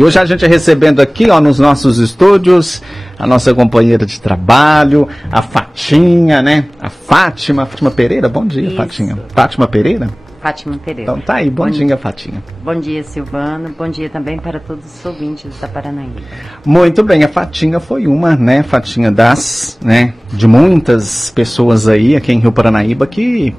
E hoje a gente recebendo aqui, ó, nos nossos estúdios, a nossa companheira de trabalho, a Fatinha, né? A Fátima, Fátima Pereira, bom dia, Isso. Fatinha. Fátima Pereira? Fátima Pereira. Então tá aí, bom, Bom dia, Fatinha. Bom dia, Silvana. Bom dia também para todos os ouvintes da Paranaíba. Muito bem, a Fatinha foi uma, né, Fatinha das, né, de muitas pessoas aí aqui em Rio Paranaíba que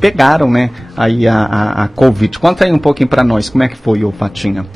pegaram, né, aí a, a, a Covid. Conta aí um pouquinho pra nós, como é que foi, ô Fatinha?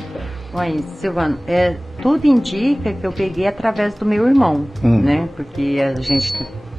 Oi, Silvana, é, tudo indica que eu peguei através do meu irmão, Hum. né? Porque a gente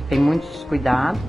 tem muitos cuidados.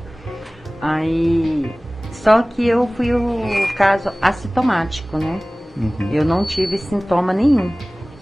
Aí, só que eu fui o caso assintomático, né? Uhum. Eu não tive sintoma nenhum,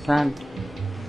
sabe?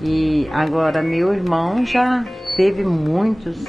E agora meu irmão já teve muitos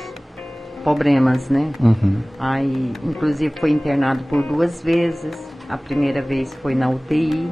problemas, né? Uhum. Aí, inclusive, foi internado por duas vezes. A primeira vez foi na UTI,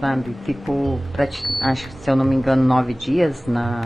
sabe? Ficou, prati- acho que se eu não me engano, nove dias na,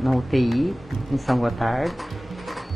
na UTI, em São Gotardo.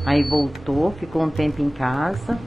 Aí voltou, ficou um tempo em casa.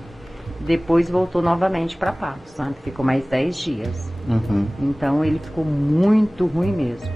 Depois voltou novamente para Patos, sabe? Ficou mais dez dias. Uhum. Então ele ficou muito ruim mesmo.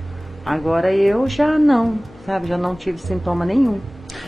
Agora eu já não, sabe? Já não tive sintoma nenhum.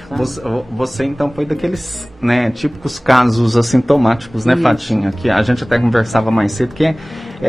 Sabe? Você, você, então foi daqueles né, típicos casos assintomáticos, né, Isso. Fatinha? Que a gente até conversava mais cedo, que é, é,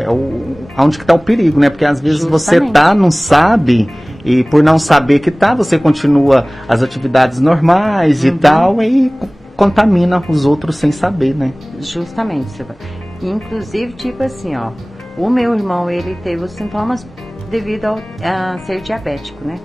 é- é o, onde que tá o perigo, né? Porque às vezes você Justamente. tá, não sabe, e por não saber que tá, você continua as atividades normais e Uhum. tal, e co- contamina os outros sem saber, né? Justamente, Silva. Inclusive, tipo assim, ó, o meu irmão, ele teve os sintomas devido a ser diabético, né?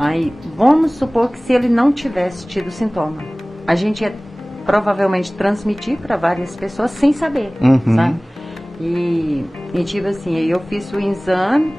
Aí, vamos supor que se ele não tivesse tido sintoma, a gente ia provavelmente transmitir para várias pessoas sem saber, Uhum. sabe? E, e tipo assim, eu fiz o exame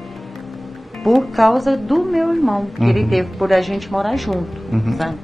por causa do meu irmão, que ele teve por a gente morar junto, Uhum. sabe?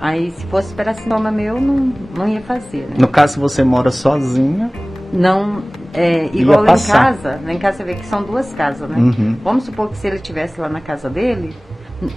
Aí, se fosse para sintoma meu, não, não ia fazer, né? No caso, você mora sozinha, Não, é, igual lá em casa, lá em casa você vê que são duas casas, né? Uhum. Vamos supor que se ele estivesse lá na casa dele,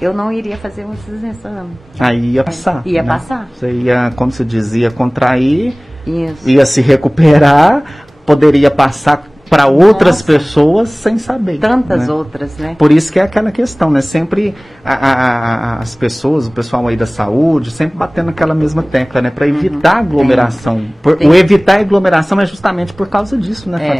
eu não iria fazer um exame. aí ia passar. Ia né? passar. Você ia, como se dizia, contrair Isso. ia se recuperar, poderia passar para outras pessoas sem saber. Tantas né? outras, né? Por isso que é aquela questão, né? Sempre a- a- a- as pessoas, o pessoal aí da saúde, sempre batendo aquela mesma tecla, né? Para evitar a aglomeração. Por- Uhum. Tem. O evitar aglomeração é justamente por causa disso, né, É,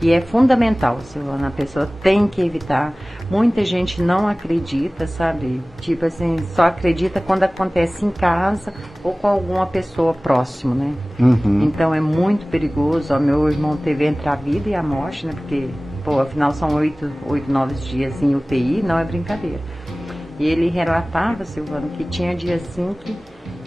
e é fundamental, Silvana, a pessoa tem que evitar. Muita gente não acredita, sabe? Tipo assim, só acredita quando acontece em casa ou com alguma pessoa próxima, né? Uhum. Então é muito perigoso. Ó, meu irmão teve entre a vida e a morte, né? Porque, pô, afinal são oito, oito, nove dias em UTI, não é brincadeira. E ele relatava, Silvano, que tinha dia assim que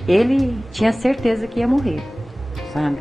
ele tinha certeza que ia morrer, sabe?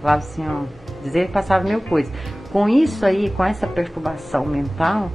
Falava assim, ó, dizer que passava mil coisas. Com isso aí, com essa perturbação mental,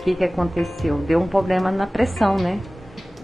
o que que aconteceu? Deu um problema na pressão, né?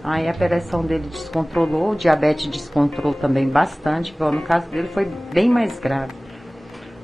Aí a pressão dele descontrolou, o diabetes descontrolou também bastante, ó, no caso dele foi bem mais grave.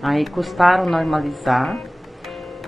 Aí custaram normalizar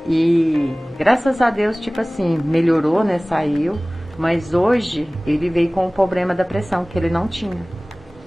e graças a Deus, tipo assim, melhorou, né? Saiu, mas hoje ele veio com o problema da pressão que ele não tinha.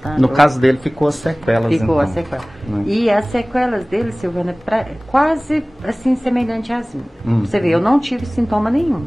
sabe? No caso dele, ficou as sequelas. Ficou então. a sequela. né? E as sequelas dele, Silvana, pra- quase assim semelhante às minhas. Uhum. Você vê, eu não tive sintoma nenhum.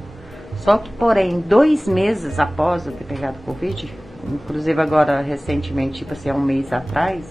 Só que, porém, dois meses após eu ter pegado Covid, inclusive agora recentemente, tipo assim, há um mês atrás,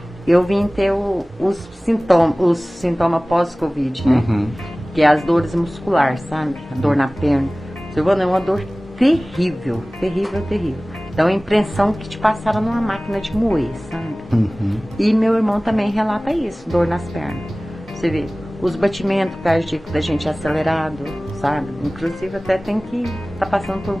eu vim ter o- os sintomas, os sintomas pós-Covid, né? Uhum. Que é as dores musculares, sabe? A dor na perna. Silvana, é uma dor terrível, terrível, terrível. Então, a impressão que te passaram numa máquina de moer, sabe? Uhum. E meu irmão também relata isso, dor nas pernas. Você vê, os batimentos cardíacos da gente é acelerado, sabe? Inclusive até tem que estar passando por um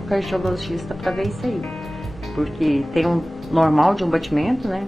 cardiologista para ver isso aí. Porque tem um normal de um batimento, né?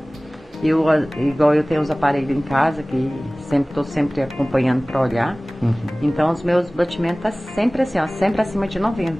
Eu, a- igual eu tenho os aparelhos em casa, que sempre estou sempre acompanhando para olhar. Uhum. Então os meus batimentos tá sempre assim, ó, sempre acima de 90.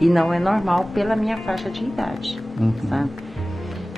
E não é normal pela minha faixa de idade, Uhum. sabe?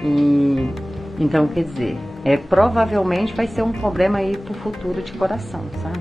E então quer dizer, é provavelmente vai ser um problema aí pro futuro de coração, sabe?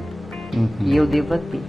Uhum. E eu devo ter.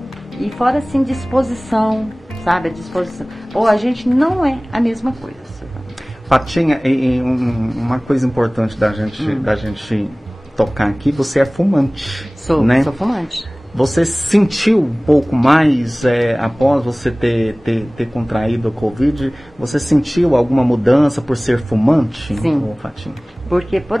E fora assim disposição, sabe, a disposição. Ou a gente não é a mesma coisa. Silvana. Fatinha, e, e um- uma coisa importante da gente, Hum. da gente tocar aqui, você é fumante. Sou, né? sou fumante. Você sentiu um pouco mais é, após você ter, ter, ter, contraído a Covid? Você sentiu alguma mudança por ser fumante, Sim. Fatinho? Porque, por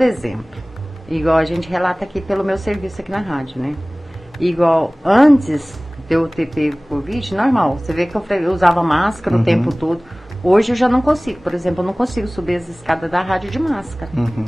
exemplo, igual a gente relata aqui pelo meu serviço aqui na rádio, né? Igual antes de eu ter pego Covid, normal. Você vê que eu usava máscara uhum. o tempo todo. Hoje eu já não consigo. Por exemplo, eu não consigo subir as escadas da rádio de máscara. Uhum.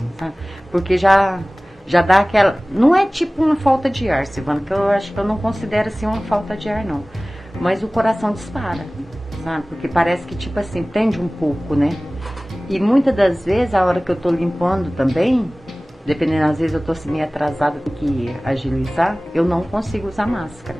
Porque já já dá aquela. Não é tipo uma falta de ar, Silvana, que eu acho que eu não considero assim uma falta de ar, não. Mas o coração dispara, sabe? Porque parece que, tipo assim, tende um pouco, né? E muitas das vezes, a hora que eu tô limpando também, dependendo, às vezes eu tô assim, meio atrasada, do que agilizar, eu não consigo usar máscara,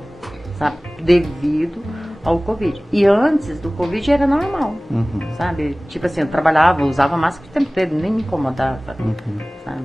sabe? Devido ao Covid. E antes do Covid era normal, uhum. sabe? Tipo assim, eu trabalhava, usava máscara o tempo todo, nem me incomodava, uhum. sabe?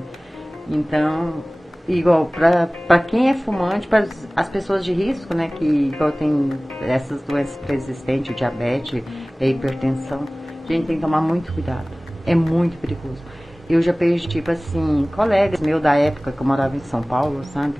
Então, igual para quem é fumante, para as pessoas de risco, né, que igual tem essas doenças persistentes, o diabetes, a hipertensão, a gente tem que tomar muito cuidado. É muito perigoso. Eu já perdi, tipo assim, colegas meus da época que eu morava em São Paulo, sabe?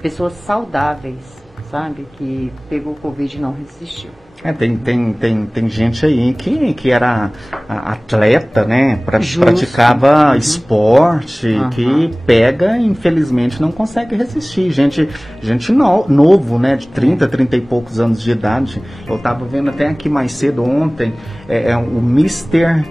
Pessoas saudáveis, sabe? Que pegou Covid e não resistiu. É, tem, tem, tem, tem gente aí que, que era atleta, né? Pra, praticava uhum. esporte, uhum. que pega infelizmente não consegue resistir. Gente, gente no, novo, né? De 30, 30 e poucos anos de idade. Eu tava vendo até aqui mais cedo ontem, é, é o Mister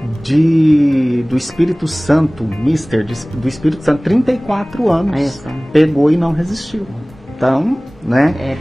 de, do Espírito Santo, Mister de, do Espírito Santo, 34 anos. É pegou e não resistiu. Então, né? É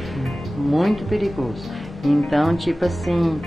muito perigoso. Então, tipo assim,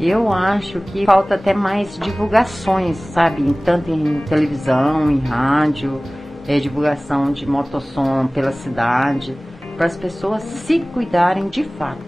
eu acho que falta até mais divulgações, sabe? Tanto em televisão, em rádio, é, divulgação de motossom pela cidade, para as pessoas se cuidarem de fato,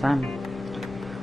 sabe?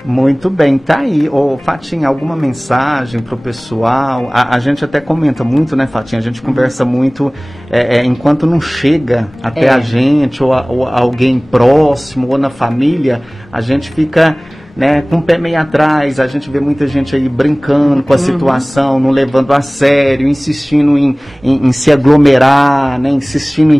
Muito bem, tá aí. Ô, Fatinha, alguma mensagem pro pessoal? A, a, gente até comenta muito, né, Fatinha? A gente uhum. conversa muito é, é, enquanto não chega até é. a gente, ou, a, ou, alguém próximo, ou na família, a gente fica né, com o pé meio atrás. A gente vê muita gente aí brincando com a uhum. situação, não levando a sério, insistindo em, em, em, se aglomerar, né, insistindo em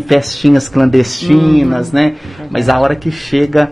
festinhas clandestinas, uhum. né? Mas a hora que chega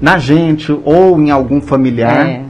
na gente ou em algum familiar, é.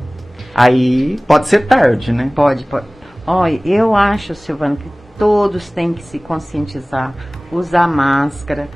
aí pode ser tarde, né? Pode, pode. Olha, eu acho, Silvano, que todos têm que se conscientizar, usar máscara.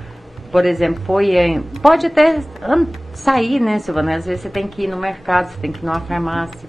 Por exemplo, foi, pode até sair, né, Silvana? Às vezes você tem que ir no mercado, você tem que ir numa farmácia.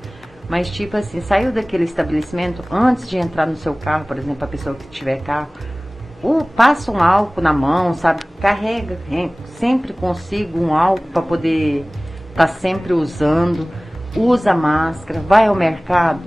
Mas, tipo assim, saiu daquele estabelecimento, antes de entrar no seu carro, por exemplo, a pessoa que tiver carro, ou passa um álcool na mão, sabe? Carrega, sempre consigo um álcool para poder estar tá sempre usando. Usa máscara, vai ao mercado,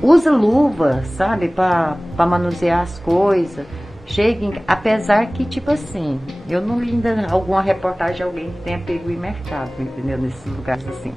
usa luva, sabe? Para manusear as coisas. Chega em, apesar que, tipo assim, eu não li ainda alguma reportagem de alguém que tenha pego em mercado, entendeu? Nesses lugares assim.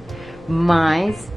Mas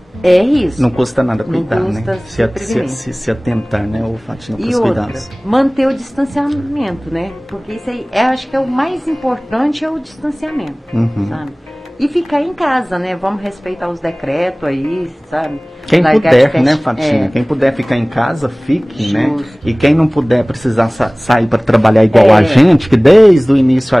é isso. Não custa nada cuidar, custa né? Se, se, se, se, atentar, né, o fatinho para os cuidados. Manter o distanciamento, né? Porque isso aí, é, acho que é o mais importante é o distanciamento, uhum. sabe? E ficar em casa, né? Vamos respeitar os decretos aí, sabe? Quem puder, né, Fatinha? É. Quem puder ficar em casa, fique, né? Justo. né? E quem não puder precisar sa sair para trabalhar igual é. a gente, que desde o início a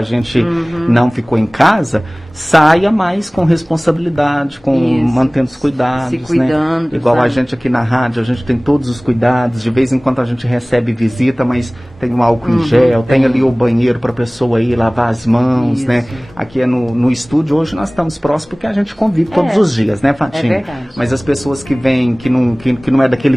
gente uhum. não ficou em casa, saia mais com responsabilidade, com Isso. mantendo os cuidados, Se né? cuidando, né? Igual sabe? a gente aqui na rádio, a gente tem todos os cuidados. De vez em quando a gente recebe visita, mas tem um álcool uhum, em gel, tem. tem. ali o banheiro para a pessoa ir lavar as mãos, né? Isso. né? Aqui é no, no estúdio, hoje nós estamos próximos porque a gente convive é. todos os dias, né, Fatinha? É verdade. Mas as pessoas que vem, que não, que, que não é daquele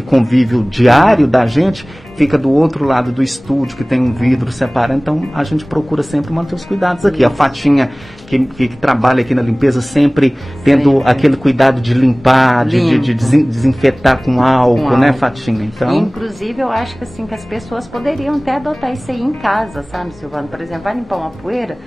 convívio diário da gente, fica do outro lado do estúdio, que tem um vidro separado. Então a gente procura sempre manter os cuidados aqui. A Fatinha, que, que, que trabalha aqui na limpeza, sempre tendo sempre. aquele cuidado de limpar, de, de, de, desinfetar com álcool, com né, álcool. Fatinha? Então... Inclusive, eu acho que assim, que as pessoas poderiam até adotar isso aí em casa, sabe, Silvano? Por exemplo, vai limpar uma poeira,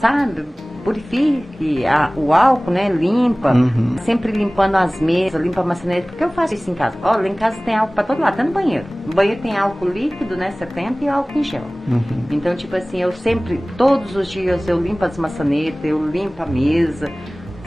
sabe? Purifique a, o álcool, né? Limpa. Uhum. Sempre limpando as mesas, limpa a maçaneta. Porque eu faço isso em casa. Olha, em casa tem álcool para todo lado, até no banheiro. No banheiro tem álcool líquido, né? 70 e álcool em gel. Uhum. Então, tipo assim, eu sempre, todos os dias eu limpo as maçanetas, eu limpo a mesa,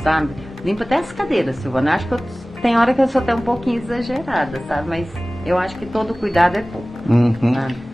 sabe? Limpo até as cadeiras, Silvana. Acho que eu, tem hora que eu sou até um pouquinho exagerada, sabe? Mas eu acho que todo cuidado é pouco. Uhum. Sabe?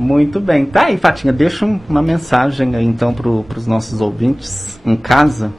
Muito bem. Tá aí, Fatinha, deixa um, uma mensagem aí então para os nossos ouvintes em casa.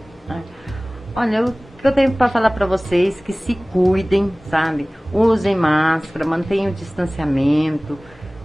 Olha, eu que eu tenho para falar para vocês que se cuidem, sabe? Usem máscara, mantenham o distanciamento,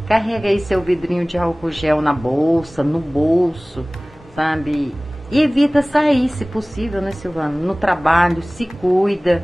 carregue aí seu vidrinho de álcool gel na bolsa, no bolso, sabe? E evita sair, se possível, né, Silvana? No trabalho, se cuida,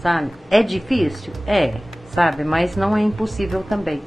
sabe? É difícil? É, sabe? Mas não é impossível também.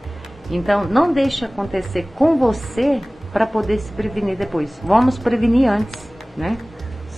Então, não deixe acontecer com você para poder se prevenir depois. Vamos prevenir antes, né?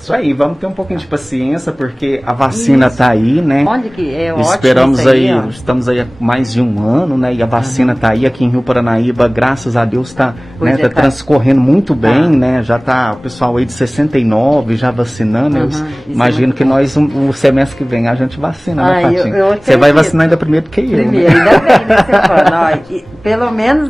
Isso aí, vamos ter um pouquinho de paciência, porque a vacina está aí, né? Olha que é ótimo Esperamos aí, aí estamos aí há mais de um ano, né? E a vacina está uhum. aí aqui em Rio Paranaíba, graças a Deus está né, é, tá, tá transcorrendo muito tá. bem, né? Já está o pessoal aí de 69 já vacinando. Uhum. imagino é que bom. nós, um, o semestre que vem, a gente vacina, né, ah, né, Fatinha? Você vai vacinar ainda primeiro que eu. Né? Primeiro, né? ainda bem, né, Ó, pelo menos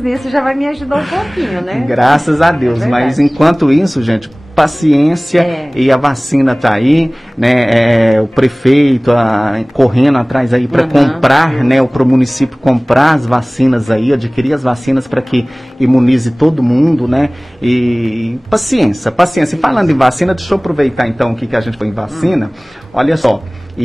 nisso já vai me ajudar um pouquinho, né? Graças a Deus. É Mas enquanto isso, gente, paciência é. e a vacina está aí, né? É, o prefeito a, correndo atrás aí para uhum. comprar, né? O pro município comprar as vacinas aí, adquirir as vacinas para que imunize todo mundo, né? E paciência, paciência. E falando em vacina, deixa eu aproveitar então o que, que a gente foi em vacina. Uhum. Olha só, e,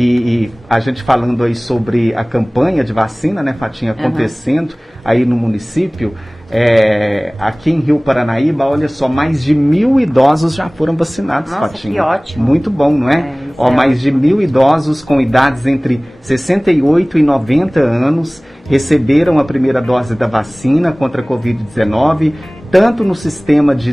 e, a gente falando aí sobre a campanha de vacina, né, Fatinha, acontecendo uhum. aí no município. É, aqui em Rio Paranaíba, olha só, mais de mil idosos já foram vacinados, Nossa, Fatinha. Que ótimo. Muito bom, não é? é ó, é mais ótimo. de mil idosos com idades entre 68 e 90 anos receberam a primeira dose da vacina contra a Covid-19, tanto no sistema de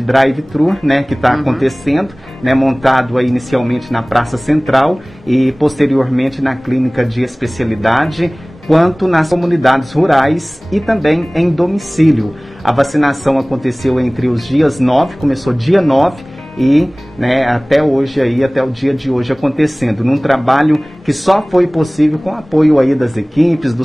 drive-thru, né, que está uhum. acontecendo, né, montado aí inicialmente na Praça Central e posteriormente na clínica de especialidade quanto nas comunidades rurais e também em domicílio. A vacinação aconteceu entre os dias 9, começou dia 9 e né, até hoje aí, até o dia de hoje acontecendo, num trabalho que só foi possível com apoio aí das equipes, do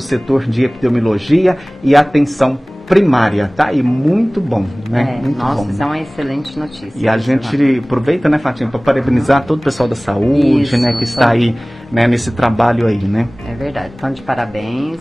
setor de epidemiologia e atenção primária, tá? E muito bom, né? É, muito nossa, bom. isso é uma excelente notícia. E a gente aproveita, né, Fatinha, para parabenizar todo o pessoal da saúde, isso, né, que está aí, né, nesse trabalho aí, né? É verdade. Então, de parabéns.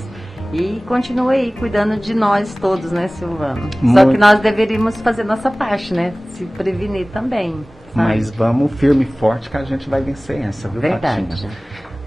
E continue aí cuidando de nós todos, né, Silvano? Muito. Só que nós deveríamos fazer nossa parte, né? Se prevenir também. Sabe? Mas vamos firme e forte que a gente vai vencer essa, viu, Verdade. Fatinha?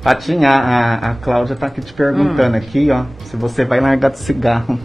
Fatinha, a, a Cláudia está aqui te perguntando hum. aqui, ó, se você vai largar do cigarro.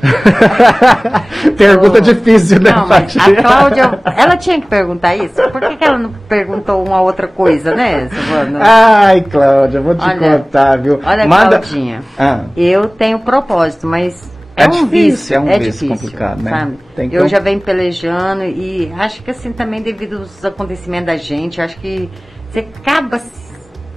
Pergunta oh. difícil, né, não, A Cláudia, ela tinha que perguntar isso. Por que, que ela não perguntou uma outra coisa, né, Silvana? Ai, Cláudia, vou te olha, contar, viu? Olha, Manda... Claudinha, ah. eu tenho propósito, mas é, é um difícil, vício, é um é vício complicado, né? Sabe? eu já venho pelejando e acho que assim também devido aos acontecimentos da gente, acho que você acaba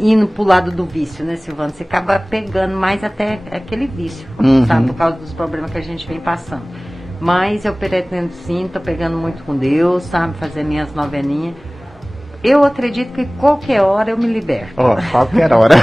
indo pro lado do vício, né, Silvano? Você acaba pegando mais até aquele vício, uhum. sabe? Por causa dos problemas que a gente vem passando. Mas eu pretendo sim, tô pegando muito com Deus, sabe? Fazer minhas noveninhas. Eu acredito que qualquer hora eu me liberto. Ó, oh, qualquer hora.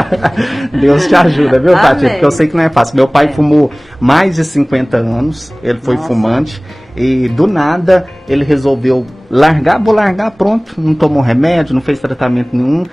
Deus te ajuda, viu, Tati? Porque eu sei que não é fácil. Meu pai é. fumou mais de 50 anos, ele foi Nossa. fumante. E do nada ele resolveu largar, vou largar, pronto. Não tomou remédio, não fez tratamento nenhum.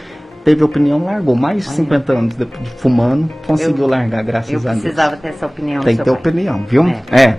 Teve opinião, largou. Mais de 50 anos de, de fumando, conseguiu eu, largar, graças a Deus. Eu precisava ter essa opinião. Tem que ter pai. opinião, viu? É. é.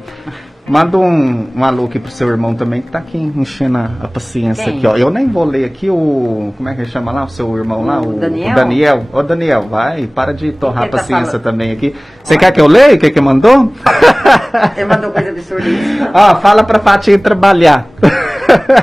Manda um, um alô aqui pro seu irmão também, que tá aqui enchendo a, a paciência Quem? aqui, ó. Eu nem vou ler aqui o. Como é que ele chama lá? O seu irmão lá? O Daniel. O Daniel. Ô Daniel, vai, para de torrar a tá paciência tá também aqui. Você quer que eu leia o que, que mandou? Ele mandou coisa absurda Ó, fala pra Fatinha trabalhar.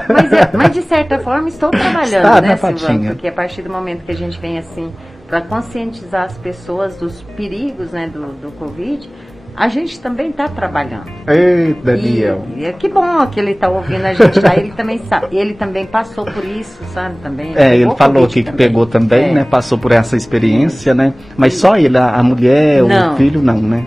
Mas, é, mas, de certa forma estou trabalhando, Está, né, Silvana? Porque a partir do momento que a gente vem assim para conscientizar as pessoas dos perigos né, do, do Covid, a gente também está trabalhando. Ei, Daniel. E, e, é que bom que ele está ouvindo a gente lá. Ele também sabe. Ele também passou por isso, sabe? Também. É, ele falou que, que pegou também, é. né? Passou por essa experiência, né? Mas só ele, a, a mulher, não, o filho, não, né?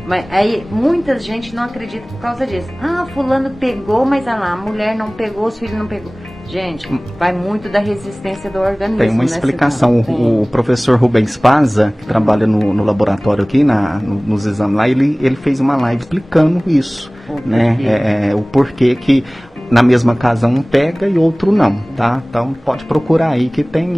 Mas aí muita gente não acredita por causa disso. Ah, fulano pegou, mas ah lá, a mulher não pegou, os filhos não pegou. Gente, vai muito da resistência do organismo. Tem uma né, explicação. O, o, professor Rubens Paza, que trabalha no, no laboratório aqui, na, no, nos exames lá, ele, ele fez uma live explicando isso. O né? É, é, o porquê que na mesma casa um pega e outro não, tá? Então pode procurar aí que tem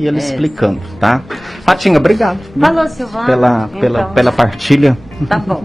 ele É. explicando, tá? Fatinha, obrigado. Falou, Silvana. Pela, pela, Então. pela partilha. Tá bom.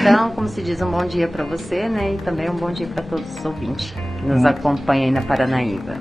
Então, como se diz, um bom dia para você, né? E também um bom dia para todos os ouvintes que nos Hum. acompanham aí na Paranaíba.